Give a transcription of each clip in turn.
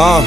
Uh,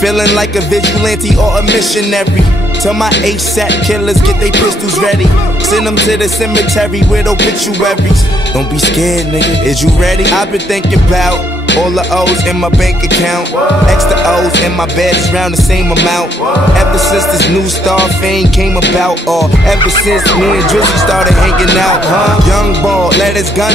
feeling like a vigilante or a missionary. Tell my ASAP killers get they pistols ready. Send them to the cemetery with obituaries. Don't be scared, nigga. Is you ready? I've been thinking about all the O's in my bank account. Extra O's in my bed is round the same amount. Ever since this new star fame came about, or ever since me and Drizzy started hanging out, huh? Young ball, let his gun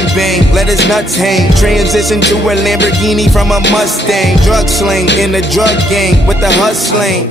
bang, let his nuts hang. Transition to a Lamborghini from a Mustang. Drug sling in the drug gang with the hustling.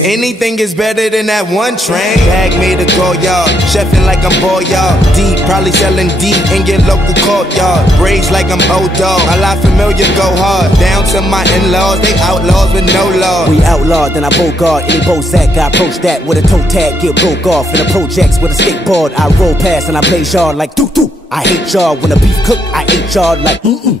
Anything is better than that one train. Bag made a go yard, chefing like I'm ball yard. Deep, probably selling deep in your local courtyard. Braids like I'm old dog. My life familiar go hard. Down to my in-laws, they outlaws with no law. We outlawed, then I bogart any Bozak. I approach that with a toe tag, get broke off in the projects with a skateboard. I roll past and I play yard like doo doo. I hate y'all when the beef cook, I hate y'all like mm-mm.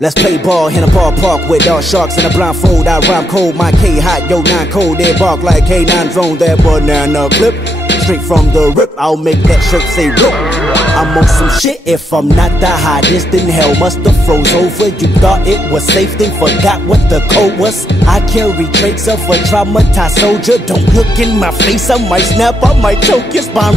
Let's play ball in a ballpark with all sharks in a blindfold. I rhyme cold, my K hot, yo nine cold. They bark like K9 drone, that banana clip. Straight from the rip, I'll make that shirt say rip. I'm on some shit if I'm not the hottest then hell must have froze over You thought it was safe then forgot what the code was I carry traits of a traumatized soldier Don't look in my face, I might snap, I might choke your spine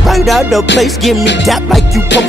right out of place Give me that like you poster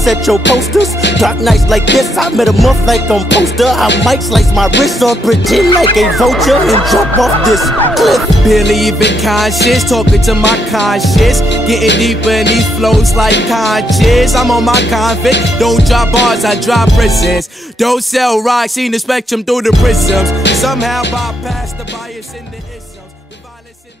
At your posters Dark nights like this, I met a month like on poster I might slice my wrist or pretend like a vulture And jump off this cliff Believe in conscience, talking to my conscience Getting deeper in these flows like conscience I'm on my convict. Don't drop bars, I drop prisons. Don't sell rocks, see the spectrum through the prisms. Somehow bypass the bias in the isms. The violence in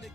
the